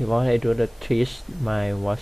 if what I do the teach my what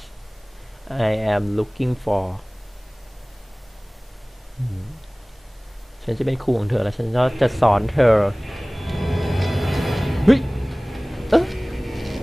I am looking for ฉันจะเป็นครูของเธอแล้ว ฉันก็จะสอนเธอ เฮ้ย เอ๊ะ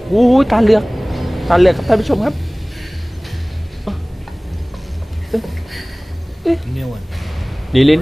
โอ้ยตาเลือกตาเลือกครับท่านผู้ชมครับ Nilan, ลิลิน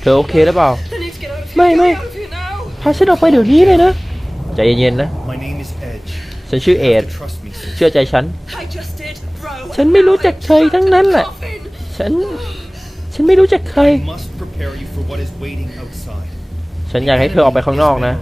เธอโอเคหรือเปล่า I need to get out of here. Mate, Get mate. out of here now. พาฉันออกไปเดี๋ยวนี้เลยนะ ใจเย็นๆนะ My name is Edge. ฉันชื่อเอ You ด have to trust me, sis. เชื่อใจฉัน I just did, bro. ฉันไม่รู้จักใครทั้งนั้นแหละ Coffin. ฉัน ฉันไม่รู้จักใคร I must prepare you for what is waiting outside. ฉันอยากให้เธอออกไปข้างนอกนะ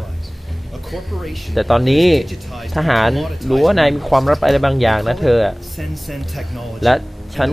A corporation แต่ตอนนี้ has digitized ทหาร and รู้ว่านายมีความลับอะไรบางอย่างนะเธออะ Sensen technology. และฉัน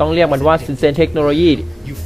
ต้องเรียกมันว่าซินเซนเทคโนโลยี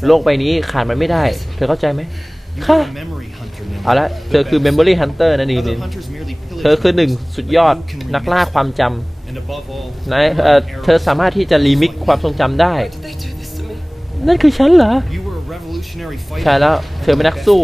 โลกใบนี้ขาดมันไม่ได้ เธอเข้าใจไหม You ค่ะ are a memory hunter, Nilan. เอาละเธอคือ Memory Hunter นะนี่ Other hunters merely pillage เธอคือหนึ่ง memories, สุด but ยอด you can นักล่า remix ความจ them. And above all, ำนายเอ่อเธอสามารถที่จะรีมิกความทรงจำได้ Why did they do this to me? นั่นคือฉันเหรอ you were a revolutionary fighter ใช่แล้ว เธอเป็นนักสู้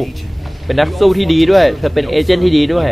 เป็นนักสู้ที่ดีด้วย เธอเป็นเอเจนต์ที่ดีด้วย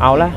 เอาละ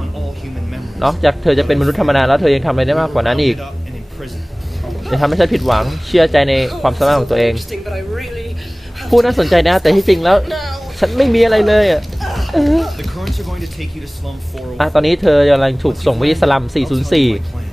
นอกจากเธอจะเป็นมนุษย์ธรรมดาแล้วเธอยังทำอะไรได้มากกว่านั้นอีกจะทำให้ฉันผิดหวัง เชื่อใจในความสามารถของตัวเอง Interesting, but I really have พูดน่าสนใจนะ แต่ที่จริงแล้ว now. ฉันไม่มีอะไรเลยอะ The currents are going to take you to slum 401. อะตอนนี้เธอกำลังถูกส่งไปที่สลัม I'll tell you my 404 plan.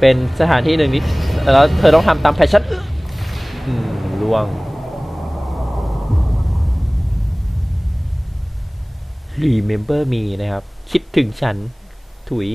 เป็นสถานที่หนึ่งนี้แล้วเธอต้องทำตามแพชชั่นอืมล่วง Remember me นะครับ คิดถึงฉัน ถุย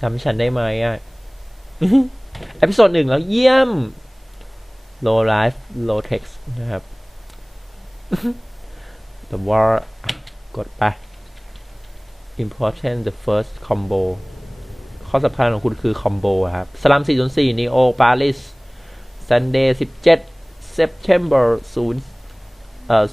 จำฉันได้ไหมอะเอพิโซดหนึ่งแล้วเยี่ยม low life low text นะครับ The war กดไป important the first combo ข้อสำคัญของคุณคือคอมโบครับสลัม404 Neo Paris Sunday 17 September 0เอ่อ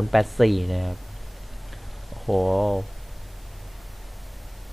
2084 นะครับ โอ้โห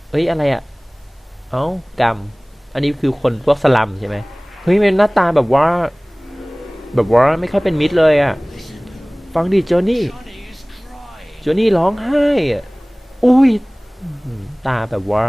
เฮ้ย อะไรอะ่ะ เอ้ากรรม อันนี้คือคนพวกสลัมใช่ไหม เฮ้ยมันหน้าตาแบบว่า แบบว่าไม่ค่อยเป็นมิตรเลยอะ่ะ ฟังดิโจนี่โจนี่ร้องไห้อะอุ้ย ตาแบบว่า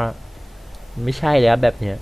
ไม่ใช่แล้วแบบเนี้ย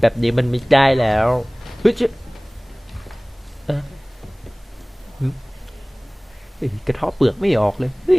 แบบนี้มันไม่ได้แล้วเฮ้ยเจะเอ้อหึเฮ้ยกระทาะเปลือกไม่ออกเลยเฮ้ย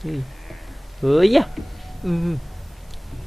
เฮ้ยเฮ้ยอะอืม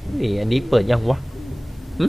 เฮ้ยอันนี้เปิดยังวะหึ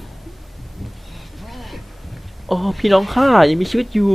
โอ้พี่น้องข้ายังมีชีวิตอยู่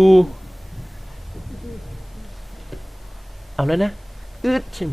เอาแล้วนะอืดชิม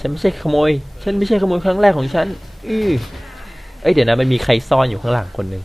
ฉันไม่ใช่ขโมย ฉันไม่ใช่ขโมยครั้งแรกของฉัน อือเอ้ยเดี๋ยวนะมันมีใครซ่อนอยู่ข้างหลังคนหนึ่ง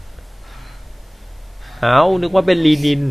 เอานึกว่าเป็นลีนิน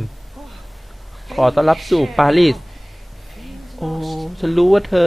ขอต้อนรับสู่ปารีส โอ้ ฉันรู้ว่าเธอ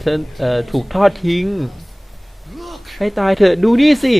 เธอเอ่อถูกทอดทิ้ง ให้ตายเถอะ ดูนี่สิ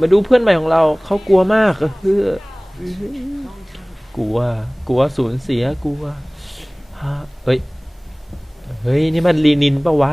มาดูเพื่อนใหม่ของเรา เขากลัวมากเออ กลัว กลัวสูญเสียกลัวฮะเฮ้ย เฮ้ย นี่มันลีนินปะวะ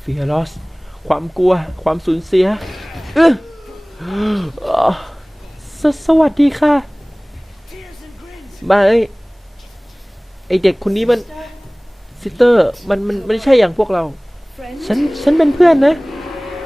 เฟียรอสความกลัว ความสูญเสียเออสสวัสดีค่ะบ้าเอ้ยไอเด็กคนนี้มันซิสเตอร์ มันมันไม่ใช่อย่างพวกเรา ฉัน ฉันเป็นเพื่อนนะ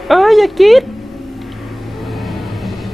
เอ้ยอย่าคิด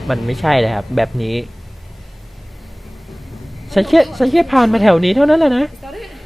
มันไม่ใช่เลยครับ แบบนี้ ฉันแค่ฉันแค่ผ่านมาแถวนี้เท่านั้นแหละนะ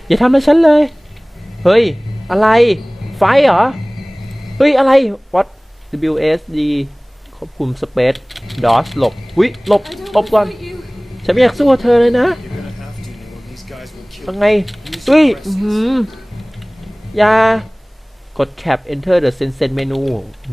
อย่าทำอะไรฉันเลย เฮ้ย อะไร ไฟเหรอ เฮ้ย อะไร what WSD ควบคุมสเปซดอสหลบหุยหลบหลบก่อน ฉันไม่อยากสู้เธอเลยนะยังไง Use เฮ้ยหืออยากด tab enter the send menu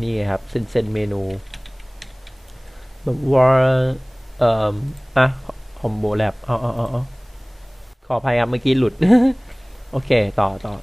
นี่ครับ sensen menu แบบว่าเอ่ออะคอมโบแลบอ๋ออ๋ออ๋อขออภัยครับเมื่อกี้หลุด โอเค ต่อต่อ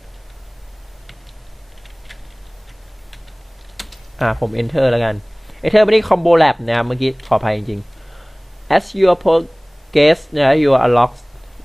อ่าผม enter แล้วกัน enter ไม่ได้ combo lab นะครับเมื่อกี้ขออภัยจริงๆ as your progress นะ you are unlocked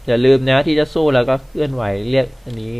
อย่าลืมนะที่จะสู้แล้วก็เคลื่อนไหวเรียกอันนี้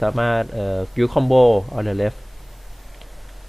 สามารถเอ่อ view combo on the left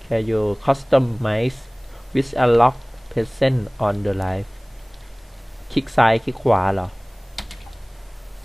can you customize with unlock present on the life คลิกซ้ายคลิกขวาเหรอ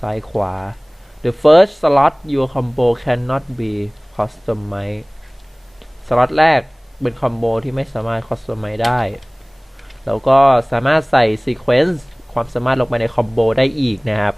ซ้ายขวา the first slot your combo cannot be customized สล็อตแรกเป็นคอมโบที่ไม่สามารถ customize ได้ แล้วก็สามารถใส่ sequence ความสามารถลงไปในคอมโบได้อีกนะครับ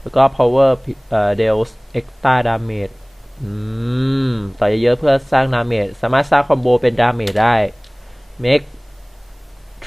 แล้วก็ power เอ่อ deals extra damage อืม ต่อเยอะๆเพื่อสร้างดาเมจ สามารถสร้างคอมโบเป็นดาเมจได้ make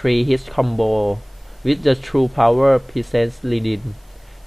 three hit combo with the true power presents Linin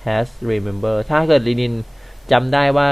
has remember ถ้าเกิด Linin จำได้ว่า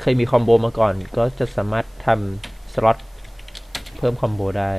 เคยมีคอมโบมาก่อน ก็จะสามารถทำสล็อตเพิ่มคอมโบได้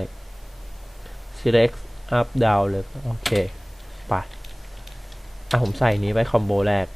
select up down เลย โอเคไปอะผมใส่นี้ไว้คอมโบแรก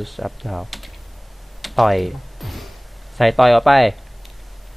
use up down ต่อย ใส่ต่อยออกไป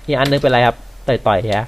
อีกอันนึงเป็นอะไรครับ ต่อยต่อยฮะ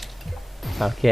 โอเค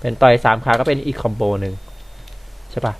เป็นต่อยสามครั้งก็เป็นอีกคอมโบหนึ่งใช่ปะ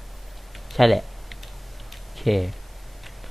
ใช่แหละโอเค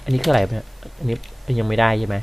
อันนี้คืออะไรเนี่ยอันนี้ยังไม่ได้ใช่ไหม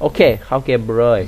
โอเค เข้าเกมเลย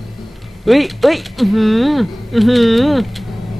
เฮ้ยเฮ้ยอือหืออือหือ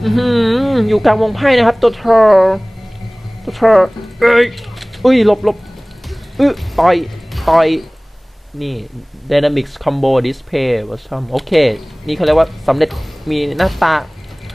อือหืออยู่กลางวงไพ่นะครับ ตัวเธอตัวเธอเอ้ยเอ้ยหลบหลบเออต่อยต่อยนี่ Dynamics Combo Display วัชมโอเค นี่เขาเรียกว่าสำเร็จมีหน้าตา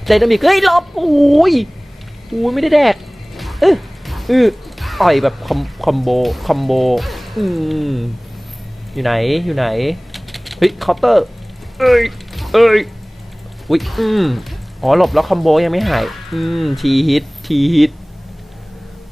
Dynamic เฮ้ยหลบโอ้ยโอ้ยไม่ได้แดกเออเออต่อยแบบคอมคอมโบคอมโบอืมอยู่ไหนอยู่ไหนเฮ้ยเคาน์เตอร์เอ้ยเอ้ยอุ้ยอืมอ๋อหลบแล้วคอมโบยังไม่หาย อืมทีฮิตทีฮิต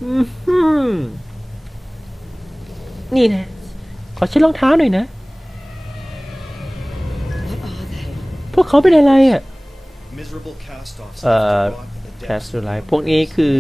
อืมนี่นะ ขอเช็ดรองเท้าหน่อยนะ พวกเขาเป็นอะไรอะ Miserable cast-offs. Uh, after rot and the แคส depths ตู of ไล the พวกนี้คือ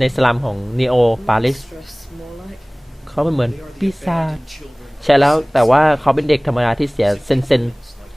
ในสลัมของ Neo Paris Monstrous, more like. เขาเป็นเหมือน They are the ปีศาจ abandoned children of ใช่แล้ว sins. แต่ว่าเขาเป็นเด็กธรรมดาที่เสียเซนเซน Like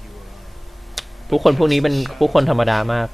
you or I. ผู้คนพวกนี้เป็นผู้คนธรรมดามาก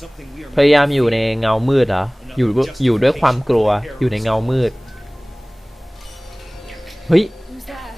Something we are พยายามอยู่ในเงามืดเหรออยู่ด้วยอยู่ด้วยความกลัวอยู่ในเงามืดเฮ้ย Who's that?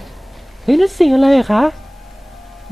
เฮ้ยนั่นสิ่งอะไรอะคะ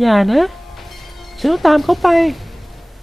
อย่านะฉันต้องตามเขาไป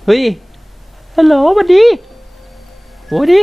เฮ้ย ฮัลโหลสวัสดีสวัสดี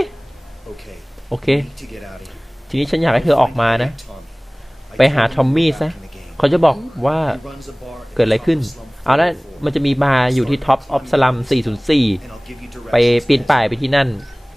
Okay. โอเค we need to get out of here. ทีนี้ฉันอยากให้เธอออกมานะ Tommy. I ไปหา told him ทอมมี่ to go ซะ back in the game. เขาจะบอกว่า He runs a bar in เกิดอะไรขึ้น Slum เอาละ 44. มันจะมีบาร์อยู่ที่ท็อปออฟสลัม 404 And I'll give you ไป directions ปีน as ป่ายไปที่นั่น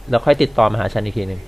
แล้วค่อยติดต่อมาหาฉันอีกทีหนึ่ง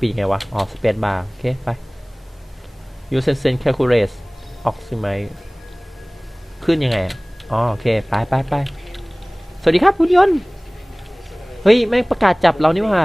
ปีนยังไงวะ อ๋อ สเปซบาร์ โอเค ไป ยูเซนเซนแคลคูเลสออกซิไมขึ้นยังไงอะอ๋อ โอเค ไปไปไปส วัสดีครับคุณยนต์เฮ้ยแม่งประกาศจับเรานี่ว่า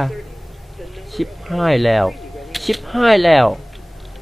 ชิปห้ายแล้ว ชิปห้ายแล้ว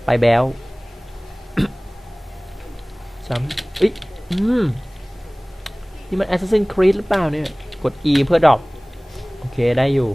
ไปแบลซ้ำเอ้ยอืมนี่มัน Assassin's Creed หรือเปล่าเนี่ย กด E เพื่อดรอปโอเคได้อยู่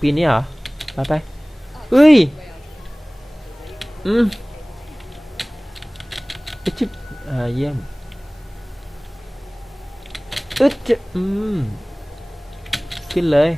ปีนี้เหรอ ไปไปเฮ้ย อืมเอ้ยชิบอ่าเยี่ยม อึดจะอืม ขึ้นเลย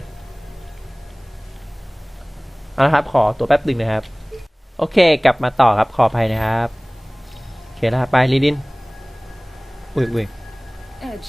เอาละครับ ขอตัวแป๊บหนึ่งนะครับ โอเค กลับมาต่อครับขออภัยนะครับ โอเคแล้วครับไปลิดินอุ้ยอุ้ย Edge.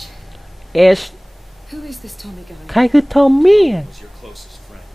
เอช Who is this Tommy guy? ใครคือทอมมี่อะ was your closest friend.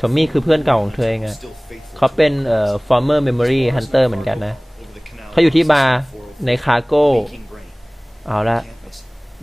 ทอมมี่คือเพื่อนเก่าของเธอเองอะ Still faithful เขาเป็น to เอ่อ former memory hunter เหมือนกันนะ over the canal เขาอยู่ที่บาร์ในคาโก้ Aching brain. เอาละ Can't miss it.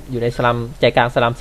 อยู่ในสลัมใจกลางสลัม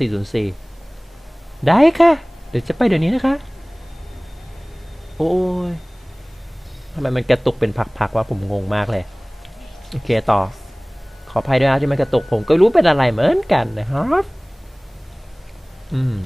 404 ได้ค่ะ เดี๋ยวจะไปเดี๋ยวนี้นะคะ โอ้ยทำไมมันกระตุกเป็นพักๆว่าผมงงมากเลย โอเคต่อ ขออภัยด้วยนะที่มันกระตุกผมก็รู้เป็นอะไรเหมือนกันนะครับ อืม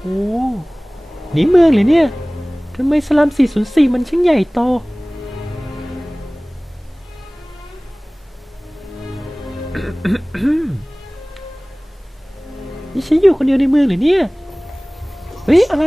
โอ้นี่เมืองเลยเนี่ยทำไมสลัม 404 มันช่างใหญ่โต นี่ฉันอยู่คนเดียวในเมืองเหรอเนี่ย เฮ้ย อะไร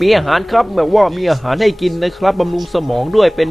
มีอาหารครับแบบว่ามีอาหารให้กินนะครับบำรุงสมองด้วยเป็น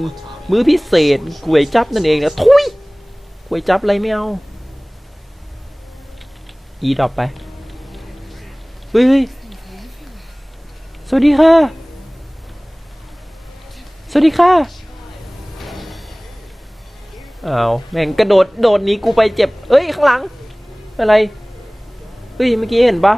มื้อพิเศษก๋วยจับนั่นเองนะทุยก๋วยจับอะไรไม่เอา อีดรอปไป เฮ้ย สวัสดีค่ะ สวัสดีค่ะ อ้าวแม่งกระโดดโดดหนีกูไปเจ็บ เอ้ยข้างหลัง อะไรเฮ้ยเมื่อกี้เห็นปะ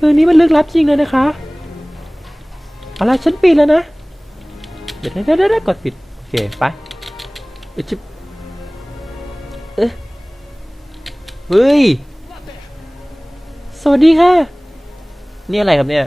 มือนี้มันลึกลับจริงเลยนะคะเอาละไรฉันปิดแล้วนะเดี๋ยวเดี๋ยวเดี๋ยวกดปิดโอเคไปเอชิบเอ๊ะเฮ้ยสวัสดีค่ะ นี่อะไรครับเนี่ย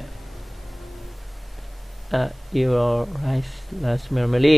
อ่า erase last memory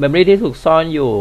memory ที่ถูกซ่อนอยู่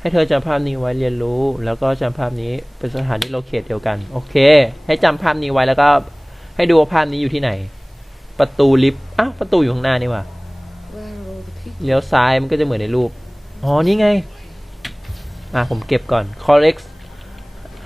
ให้เธอจำภาพนี้ไว้เรียนรู้ แล้วก็จำภาพนี้เป็นสถานที่โลเคตเดียวกัน โอเค ให้จำภาพนี้ไว้แล้วก็ ให้ดูว่าภาพนี้อยู่ที่ไหน ประตูลิฟต์อ้าวประตูอยู่ข้างหน้านี่ว่า Where are all the people? เลี้ยวซ้ายมันก็จะเหมือนในรูป อ๋อ นี่ไง อะ ผมเก็บก่อน correct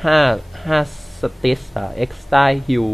ห้าห้าสติสอะ extra heal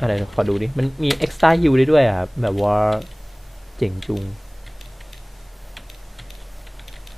อะไรขอดูดิ มันมี extra heal ได้ด้วยอะแบบว่าเจ๋งจุง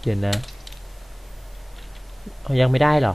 เดี๋ยวนะยังไม่ได้หรอ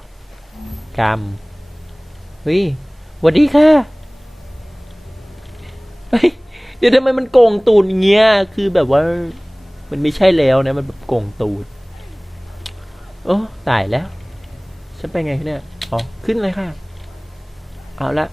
กรรมเฮ้ยวัสดีค่ะเฮ้ยเดี๋ยวทำไมมันโกงตูนเงี้ย คือแบบว่า มันไม่ใช่แล้วนะ มันแบบโกงตูนโอ้ตายแล้วฉันไปไงเนี่ย อ๋อ ขึ้นเลยค่ะ เอาละ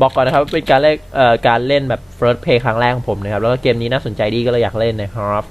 บอกก่อนนะครับว่าเป็นการเล่นเอ่อการเล่นแบบ first play ครั้งแรกของผมนะครับ แล้วก็เกมนี้น่าสนใจดีก็เลยอยากเล่นนะครับ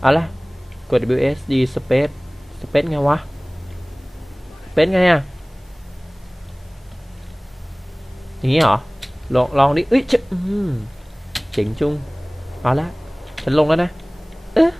เอาละกด WSD space space ไงวะ space ไงอะอย่างนี้เหรอ ลองลองดิเอ้ยเจ๋งจุงเอาละฉันลงแล้วนะ เอ๊ะ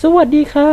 สวัสดีค่ะ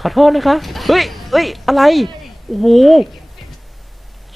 ขอโทษนะคะ เฮ้ยเฮ้ย อะไร โอ้โห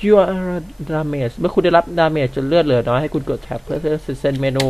you are damage เมื่อคุณได้รับ damage จนเลือดเหลือน้อยให้คุณกดแท็บเพื่อเซ็นเมนู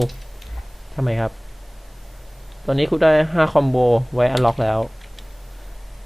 ทำไมครับ ตอนนี้คุณได้ 5 คอมโบไว้อันล็อกแล้ว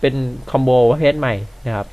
เป็นคอมโบประเภทใหม่นะครับ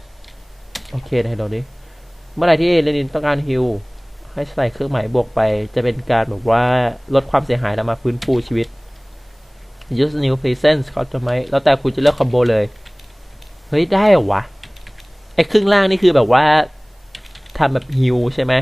โอเคให้เราดิเมื่อไหร่ที่เรนินต้องการฮิลให้ใส่เครื่องหมายบวกไป จะเป็นการแบบว่าลดความเสียหายแล้วมาฟื้นฟูชีวิต use new presence เขาจะไหมแล้วแต่คุณจะเลือกคอมโบเลย เฮ้ย ได้เหรอวะ ไอ้ครึ่งล่างนี่คือแบบว่า ทำแบบฮิลใช่ไหม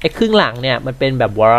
ไอ้ครึ่งหลังเนี่ยมันเป็นแบบว่า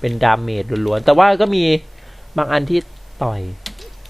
เป็นดาเมจล้วนๆแต่ว่าก็มีบางอันที่ต่อย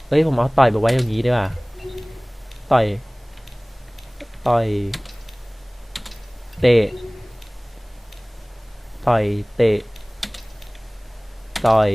เฮ้ยผมเอาต่อยมาไว้อย่างนี้ดีกว่าต่อย ต่อย เตะ ต่อย เตะ ต่อย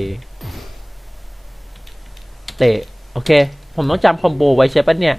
เตะ โอเค ผมต้องจำคอมโบไว้ใช่ปะเนี่ย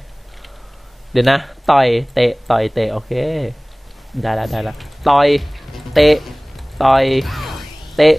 เดี๋ยวนะ ต่อย เตะ ต่อย เตะ โอเค ได้ล้วได้ล้วต่อยเตะต่อยเตะ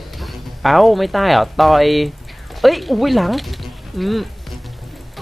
เอ้าไม่ได้เหรอต่อยเอ้ยอุ้ยหลังอืม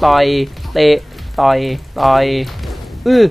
ต่อยเตะต่อยต่อยอือ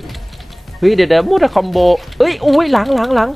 เฮ้ยเดี๋ยวเดี๋ยวมูดคอมโบเอ้ยอุ้ยหลังหลังหลัง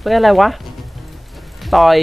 เฮ้ยอะไรวะต่อย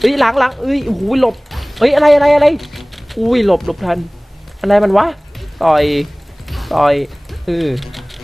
เฮ้ยหลังหลังเอ้ยโอ้โหลบเฮ้ยอะไรอะไรอะไรอุ้ยหลบหลบทันอะไรมันวะต่อยต่อยเออ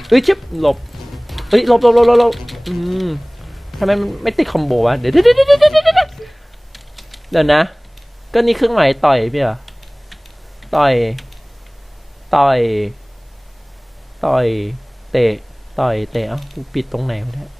เอ้ยชิบหลบ เฮ้ยลบลบลบลบลบอืมทำไมมันไม่ติดคอมโบวะ เดี๋ยวเดี๋ยวเดี๋ยวเดี๋ยวเดี๋ยวเดี๋ยวนะ ก็นี่เครื่องหมายต่อยพี่เหรอ ต่อย ต่อย ต่อย เตะ ต่อยเตะ เอ้ากูปิดตรงไหนวะเนี่ย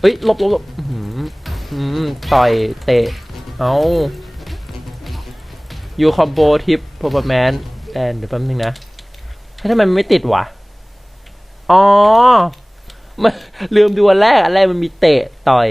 เฮ้ยลบลบลบอืมอืมต่อยเตะ เอ้ายูคอมโบทิปพ e ร์แมนแอนเดี๋ยวแป๊บนึงนะเฮ้ทำไมมันไม่ติดวะ อ๋อมันลืมดูอันแรก อันแรกมันมีเตะต่อย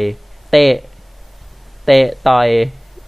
เตะ เตะต่อย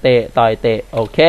เตะต่อยเตะ โอเค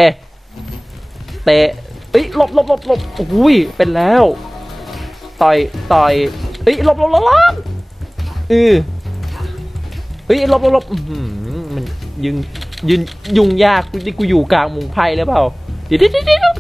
เตะเอ้ยหลบหลบหลบหลบอุ้ยเป็นแล้ว ต่อยต่อยเอ้ยหลบหลบหลบหลบอือเฮ้ยหลบหลบหลบมันยึงยืนยุงยากกูนี่กูอยู่กลางมุงไพ่หรือเปล่าเดี๋ยวเดี๋ยวเดี๋ยว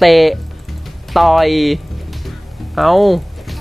เตะต่อย เอา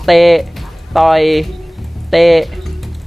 เตะต่อยเตะ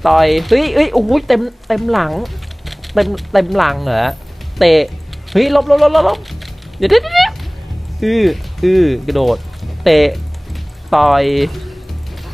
ต่อยเฮ้ยเฮ้ยโอ้โหเต็มเต็มหลัง เต็มเต็มหลังเหรอเตะเฮ้ยลบลบลบลบเดี๋ยวเดี๋ยวเดี๋ยวอืออือกระโดด เตะต่อย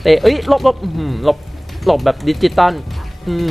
เตะเอ้ยลบลบหลบหลบแบบดิจิตอลอืม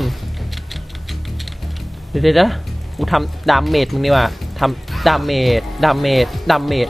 เดี๋ยวเดี๋ยวนะกูทำดามเมจมึงนี่ว่าทำดามเมจดามเมจดามเมจ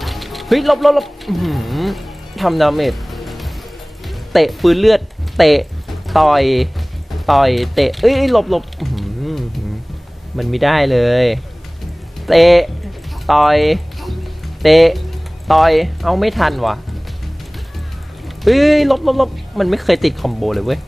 เฮ้ยลบลบลบทำดามเมจ เตะปืนเลือด เตะต่อยต่อยเตะเอ้ยหลบหลบมันไม่ได้เลย เตะต่อย เตะต่อยเอาไม่ทันวะเฮ้ยลบลบลบมันไม่เคยติดคอมโบเลยเว้ย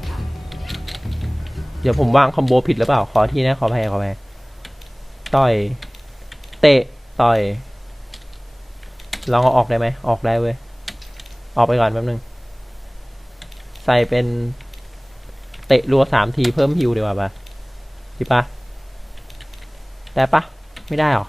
เดี๋ยวผมวางคอมโบผิดหรือเปล่าขอที่นะขอแพ้ขอแพ้ต่อย เตะต่อยลองเอาออกได้ไหมออกได้เว้ยออกไปก่อนแป๊บนึง ส่เป็นเตะรัวสามทีเพิ่มฮิวดีกว่าปะดีปะได้ปะไม่ได้หรอ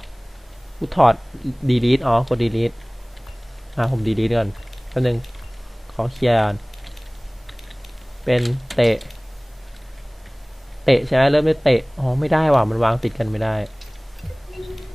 กูถอดดีลีทอ๋อกดดีลีทอ่าผมดีลีทก่อนแป๊บนึงขอเคลียร์ก่อนเป็นเตะ เตะใช่ไหมเริ่มด้วยเตะอ๋อไม่ได้ว่ะมันวางติดกันไม่ได้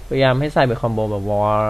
พยายามให้ใส่เป็นคอมโบแบบวอล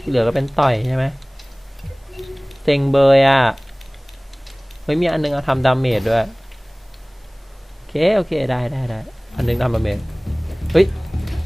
ที่เหลือก็เป็นต่อยใช่ไหม เซ็งเบยอะเฮ้ยมีอันนึงเอาทำดาเมจด้วย โอเค โอเค ได้ได้ได้อันนึงทำดาเมจเฮ้ย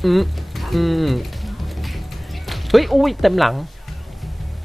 อืมอืมเฮ้ย อุ้ย เต็มหลัง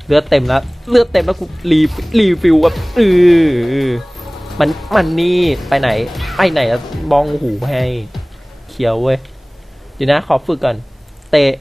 เลือดเต็มแล้ว เลือดเต็มแล้วกูรีรีฟิลแบบเออมัน มันนี่ ไปไหน ไปไหนอะบองหูให้เขียวเว้ยเดี๋ยวนะ ขอฝึกก่อน เตะ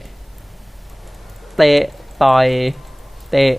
เตะ ต่อย เตะ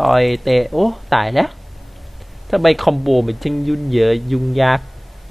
ต่อยเตะโอ้ตายแล้วทำไมคอมโบมันช่างยุ่นเยอะยุ่งยาก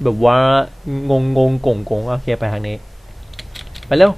แบบว่างงงงกงกงโอเคไปทางนี้ ไปเร็ว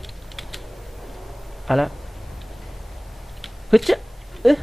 เอาละเฮ้ยจะเอ๊ะ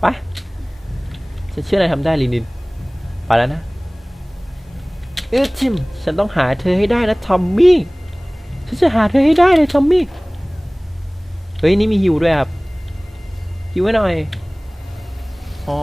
ไปฉันเชื่อนายทำได้ลินิน ไปแล้วนะเออทิม ฉันต้องหาเธอให้ได้นะทอมมี่ ฉันจะหาเธอให้ได้เลยทอมมี่ เฮ้ย นี่มีฮิวด้วยครับ ฮิวไว้หน่อย อ๋อ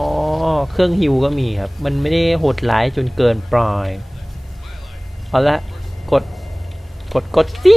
เครื่องฮิวก็มีครับ มันไม่ได้โหดร้ายจนเกินปล่อยเอาละ กด กด กดสิ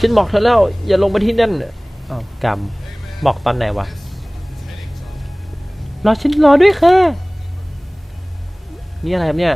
ฉันบอกเธอแล้ว อย่าลงมาที่นั่นอ้าวกำบอกตอนไหนวะ รอฉันรอด้วยค่ะ นี่อะไรครับเนี่ย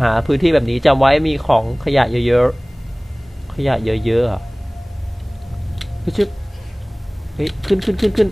หาพื้นที่แบบนี้จำไว้มีของขยะเยอะๆ ขยะเยอะๆเหรอะชึบเฮ้ยขึ้นขึ้นขึ้นขึ้น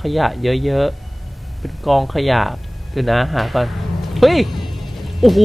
ขยะเยอะๆ เป็นกองขยะเดี๋ยวนะหาก่อนเฮ้ย โอ้โห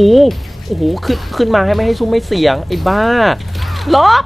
โอ้โห ขึ้น ขึ้นมาให้ไม่ให้ซุ้มไม่เสียง ไอ้บ้าล็อก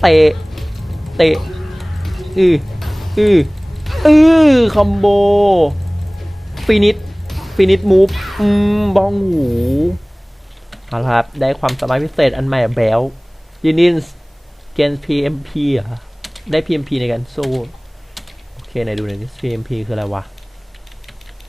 เตะ เตะ อืออืออือคอมโบ ฟินิช ฟินิชมูฟ อืม บองหู เอาละครับ ได้ความสามารถพิเศษอันใหม่แบลยินินส์เกน PMP เหรอะได้ PMP ในการสู้ โอเคไหนดูหน่อยดิ PMP คืออะไรวะ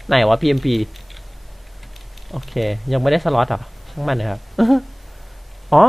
ไหนวะ PMP โอเค ยังไม่ได้สล็อตเหรอช่างมันนะครับ อ๋อ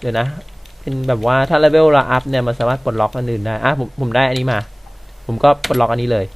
เดี๋ยวนะ เป็นแบบว่าถ้าเลเวลเราอัพเนี่ยมันสามารถปลดล็อกอันอื่นได้ อะผมผมได้อันนี้มา ผมก็ปลดล็อกอันนี้เลย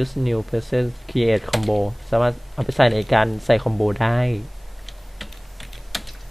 use new person create combo สามารถเอาไปใส่ในการใส่คอมโบได้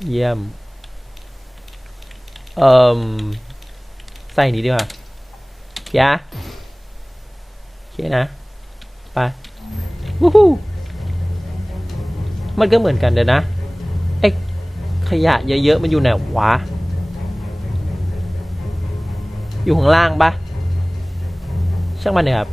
เยี่ยม เอ่มใส่นี้ดีกว่าเขียโอเคนะ ไปวู้ฮู้มันก็เหมือนกันเดี๋ยวนะไอ้ขยะเยอะๆ มันอยู่ไหนวะ อยู่ข้างล่างปะช่างมันเลยครับ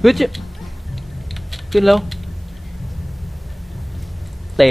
เฮ้ยเจ๊ขึ้นแล้ว เตะ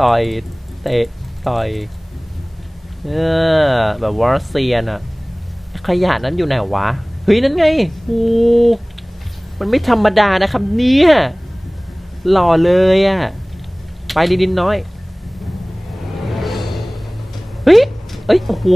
ต่อย เตะต่อยเออแบบวอร์เซียนอะขยะนั้นอยู่ไหนวะ เฮ้ย นั่นไงโอ้มันไม่ธรรมดานะครับ เนี่ยหล่อเลยอะไปดินน้อย เฮ้ยเอ้ย โอ้โห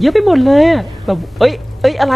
เยอะไปหมดเลยอะแบบเอ้ย เอ้ย อะไร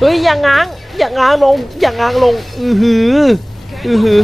เฮ้ย อย่างง้าง อย่างง้างลง อย่างง้างลง อือหือ อือหือ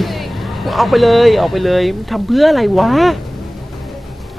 เอาไปเลย เอาไปเลยทำเพื่ออะไรวะ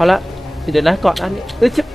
เอาละเดี๋ยวนะเกาะอันนี้เอ้ยชิบ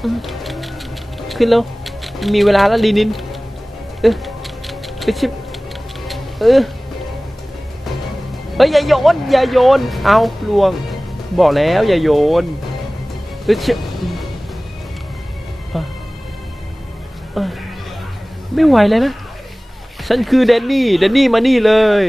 ขึ้นแล้ว มีเวลาแล้วลีนิน เออเอ้ยชิบเออเฮ้ยอย่าโยนอย่าโยน เอาลวง บอกแล้วอย่าโยนเอ้ยชิบอืมอะเอ้ยไม่ไหวเลยนะ ฉันคือแดนนี่แดนนี่มานี่เลย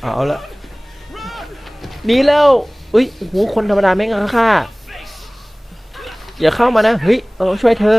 เอาละหนีแล้วอุ้ยโอ้โหคนธรรมดาแม่งฆ่า อย่าเข้ามานะเฮ้ยเออช่วยเธอ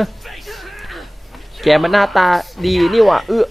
แกมันหน้าตาดีนี่ว่าเออ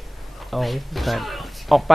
เอากันออกไป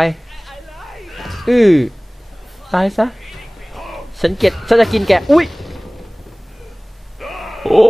อือตายซะฉันเก็ดฉันจะกินแกอุ้ยโอ้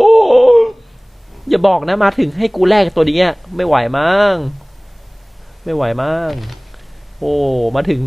อย่าบอกนะมาถึงให้กูแลกตัวนี้ไม่ไหวมั้งไม่ไหวมั้งโอ้มาถึง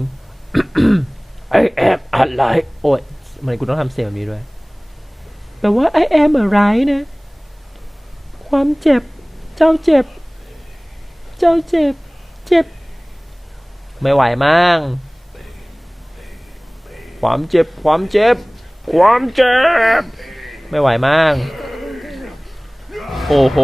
ไอแอบอะไรโอ้ยทำไมกูต้องทำเสียงแบบนี้ด้วย แปลว่าไอแอมอะไรนะ ความเจ็บ เจ้าเจ็บ เจ้าเจ็บ เจ็บ ไม่ไหวมั้งความเจ็บ ความเจ็บ ความเจ็บ ไม่ไหวมั้งโอ้โห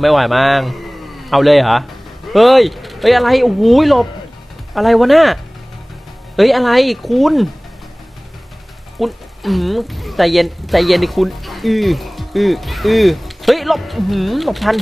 ไม่ไหวมั้งเอาเลยเหรอ เฮ้ย เฮ้ยอะไร โอ้โหหลบ อะไรวะน่ะเฮ้ยอะไรคุณ อืมใจเย็นใจเย็นดิคุณอืออืออือเฮ้ยหลบอืมหลบทัน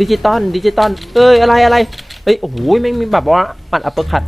ดิจิตอลดิจิตอลเอ้ยอะไรอะไรเฮ้ยโอ้โหไม่มีแบบว่าปัดอัปเปอร์คัต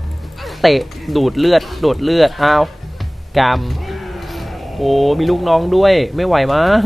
เตะดูดเลือดดูดเลือดอ้าวกรรมโอ้มีลูกน้องด้วยไม่ไหวมั้ง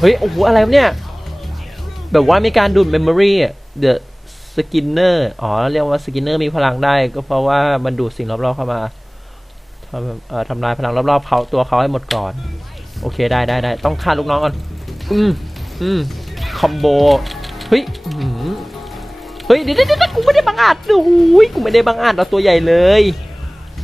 เฮ้ยโอ้โหอะไรเนี่ยแบบว่ามีการดูดเมมโมรี่เดอะ The Skinner อ๋อเรียกว่า Skinner มีพลังได้ ก็เพราะว่ามันดูดสิ่งรอบๆเข้ามา ทำลายพลังรอบๆเขาตัวเขาให้หมดก่อน โอเคได้ได้ได้ต้องฆ่าลูกน้องก่อน อืมอืมคอมโบ เฮ้ยเฮ้ยเดี๋ยวเดี๋ยวเดี๋ยวกูไม่ได้บังอาจโอ้ยกูไม่ได้บังอาจเอาตัวใหญ่เลย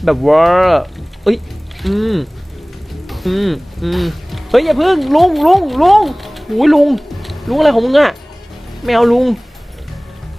แบบว่าเอ้ย อืมอืมอืมเฮ้ยอย่าเพิ่งลุงลุงลุงโอ้ยลุงลุงอะไรของมึงอะไม่เอาลุง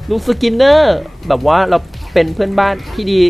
ลุงสกินเนอร์ แบบว่าเราเป็นเพื่อนบ้านที่ดี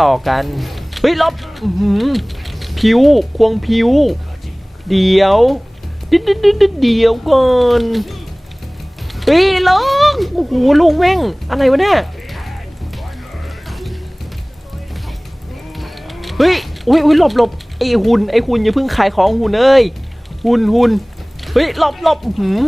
ต่อกัน เฮ้ยลบผิวควงผิว เดี๋ยวเดยวเดยวเดยวเดยวเดี๋ยวก่อนเฮ้ยลงโอ้โหลุงแม่ง อะไรวะเนี่ยเฮ้ยอุ้ยอุ้ยหลบหลบไอหุ่นไอหุ่นอย่าเพิ่งขายของหุ่นเอ้ยหุ่นหุ่นเฮ้ยหลบหลบหืม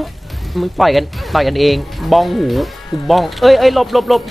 มึงต่อยกันต่อยกันเอง บ้องหูกูบ้อง เอ้ยเอ้ยหลบหลบหลบ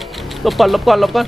หลบก่อนหลบก่อนหลบก่อน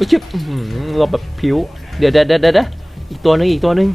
เฮ้ยชิบอื้อหือหลบแบบผิวเดี๋ยวเดี๋ยวเดี๋ยวเดี๋ยวอีกตัวหนึงอีกตัวหนึง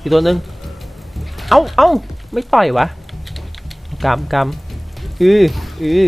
อีกตัวหนึงเอ้าเอ้าไม่ต่อยวะกำกำอืออือ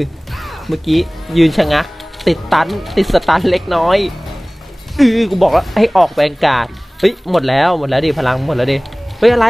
เมื่อกี้ยืนชะงัก ติดตัน ติดสตันเล็กน้อยอือกูบอกแล้วให้ออกแบงกาดเฮ้ยหมดแล้วหมดแล้วดิพลังหมดแล้วดิเฮ้ยอะไร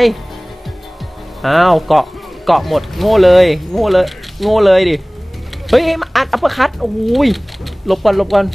อ้าวเกาะเกาะหมดโง่เลยโง่เลยโง่เลยดิเฮ้ยมาอัดอัปเปอร์คัตโอ้ยหลบก่อนหลบก่อน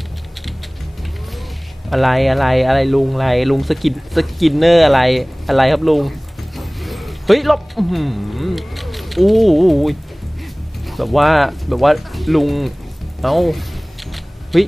อะไรอะไรอะไรลุงอะไรลุงสกินสกินเนอร์อะไรอะไรครับลุงเฮ้ยลบอู้แบบว่าแบบว่าลุงเอ้าเฮ้ย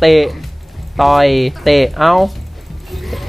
เตะต่อยเตะเอา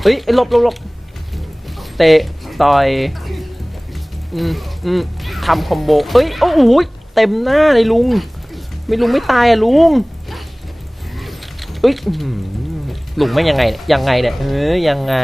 เฮ้ยลบลบลบเตะต่อยอืมอืมทำคอมโบเอ้ยโอ้โหเต็มหน้าเลยลุง ไม่ลุงไม่ตายอะลุง อ้ยอื้อหือลุงไม่ยังไงเนี่ยยังไงเนี่ยเออยังไง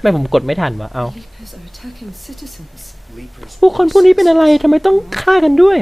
ไม่ผมกดไม่ทันวะเอา Leapers are attacking citizens. Leapers. ผู้คนพวกนี้เป็นอะไรทำไมต้องฆ่ากันด้วย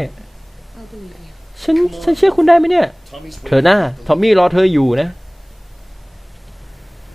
I'll believe you. ฉันฉันเชื่อคุณได้ไหมเนี่ย Tommy's เธอหน้าทอมมี่รอเธออยู่นะ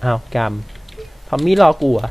อ้าวกรรมทอมมี่รอกูเหรอะ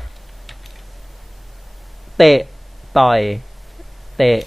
เตะต่อย เตะ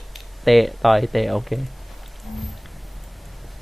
เตะต่อยเตะโอเค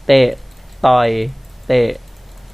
เตะต่อย เตะ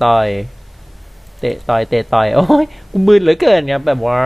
ต่อย เตะต่อย เตะต่อย โอ้ยกูมืนเหลือเกินครับแบบว่า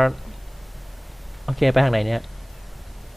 โอเคไปทางไหนเนี่ย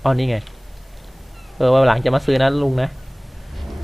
อ๋อนี่ไง เออวันหลังจะมาซื้อนะลุงนะ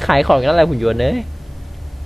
ขายของกันอะไรหุ่นยนต์เนย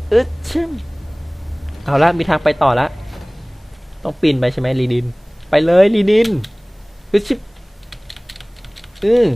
เออชิมเอาละมีทางไปต่อละ ต้องปีนไปใช่ไหมลีนิน ไปเลยลีนินเออชิบเออ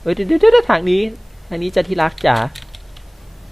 เอเดี๋ยวเดี๋ยวเดี๋ยวทางนี้ ทางนี้จะที่รักจ๋า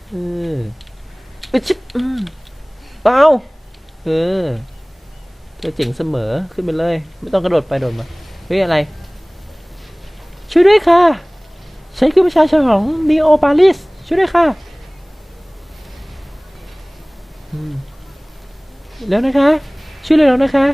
เออ เออชิบอืมเอาเออเธอเจ๋งเสมอขึ้นไปเลย ไม่ต้องกระโดดไปโดดมาเฮ้ยอะไร ช่วยด้วยค่ะฉันคือประชาชนของนีโอปาริสช่วยด้วยค่ะอืมแล้วนะคะ ช่วยเลยแล้วนะคะ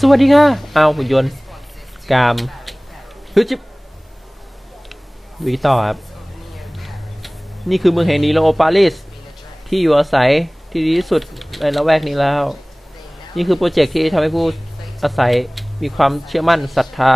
สวัสดีค่ะ เอาหุ่นยนต์ กามฮึจิบ วีต่อครับ นี่คือเมืองแห่งนีโอปาริส ที่อยู่อาศัยที่ดีที่สุดในละแวกนี้แล้ว นี่คือโปรเจกต์ที่ทำให้ผู้อาศัยมีความเชื่อมั่นศรัทธา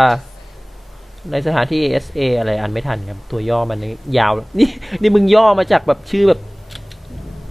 ในสถานที่ SA อะไรอ่านไม่ทันครับตัวย่อมันยาว นี่นี่มึงย่อมาจากแบบชื่อแบบ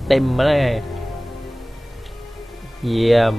เต็มมาเลยเยี่ยม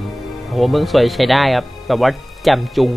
โหเมืองสวยใช้ได้ครับแบบว่าแจ่มจุง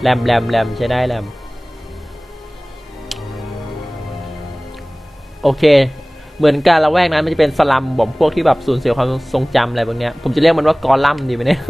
แรมแรมแรมใช้ได้แรม โอเค เหมือนการละแวกนั้นมันจะเป็นสลัมบ่มพวกที่แบบสูญเสียความทรงจำอะไรพวกเนี้ย ผมจะเรียกมันว่ากอลัมดีไหมเนี่ย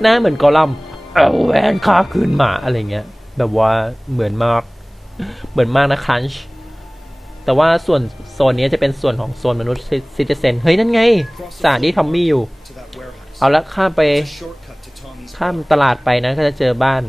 หน้าเหมือนกอลัมเอาแหวนค่าคืนมาอะไรเงี้ย แบบว่าเหมือนมาก เหมือนมากนะคันช์แต่ว่าส่วนโซนนี้จะเป็นส่วนของโซนมนุษย์ซิติเซน เฮ้ย นั่นไงสถานที่ทอมมี่อยู่ เอาละข้ามไป ข้ามตลาดไปนะก็จะเจอบ้าน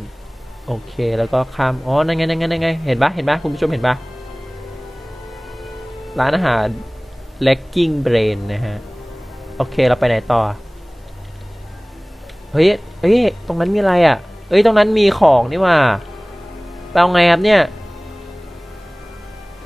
โอเค แล้วก็ข้าม อ๋อ นั่นไง นั่นไง นั่นไง เห็นปะเห็นปะคุณผู้ชมเห็นปะ ร้านอาหาร Legging Brain นะฮะ โอเคเราไปไหนต่อ เฮ้ยเฮ้ย ตรงนั้นมีอะไรอะ เอ้ย ตรงนั้นมีของนี่ว่าไปเอาไงครับเนี่ย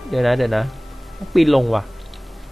เดี๋ยวนะ เดี๋ยวนะ ปีนลงว่ะ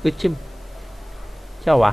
อึดชิม เจ้าวะ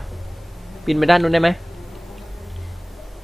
ปีนไปด้านนู้นได้ไหม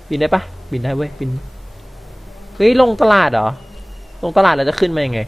บินได้ปะบินได้เว้ยบินเฮ้ย ลงตลาดเหรอ ลงตลาดเราจะขึ้นมายังไง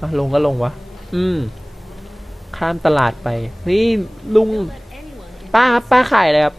อะลงก็ลงวะ อืม ข้ามตลาดไปเฮ้ยลุงป้าครับป้าขายอะไรครับ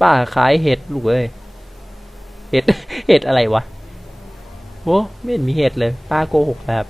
ป้าขายเห็ดลูกเอ้ยเห็ดเห็ดอะไรวะโอ้ไม่เห็นมีเห็ดเลย ป้าโกหกแล้วครับ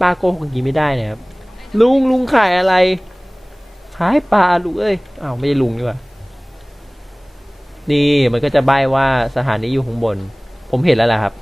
ป้าโกหกอย่างนี้ไม่ได้นะครับลุงลุงขายอะไร ขายปลาลูกเอ้ยอ้าวไม่ใช่ลุงดีกว่านี่มันก็จะใบว่าสถานีอยู่ข้างบน ผมเห็นแล้วล่ะครับ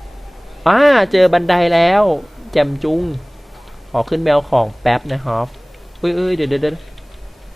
อ่าเจอบันไดแล้ว แจมจุง ขอขึ้นแมวของแป๊บนะครับเอ้ยเอ้ยเดี๋ยวเดี๋ยวเดี๋ยว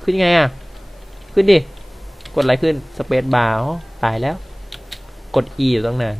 ขึ้นยังไงอะ ขึ้นดิ กดอะไรขึ้น สเปซบาร์ตายแล้ว กด E อยู่ตั้งนาน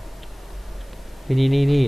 นี่นี่นี่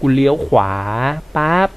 กูเลี้ยวขวาปั๊บ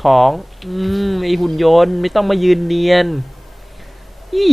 ของ อืมไอหุ่นยนต์ไม่ต้องมายืนเนียนอี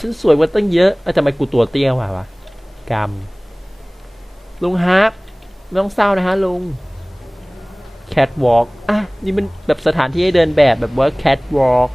ฉันสวยกว่าตั้งเยอะอ้ยทำไมกูตัวเตี้ยว่าวะกรรมลุงฮาร์ปไม่ต้องเศร้านะฮะลุง แคทวอล์กอะนี่มันแบบสถานที่ให้เดินแบบแบบว่าแคทวอล์ก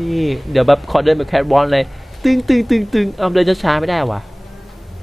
นี่เดี๋ยวแบบขอเดินแบบแคทวอล์กเลย ตึงตึงตึงตึงเอาเดินช้าๆไม่ได้วะ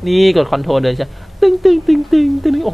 นี่กดคอนโทรลเดินช้าตึงตึงตึงตึงตึงโอ้โห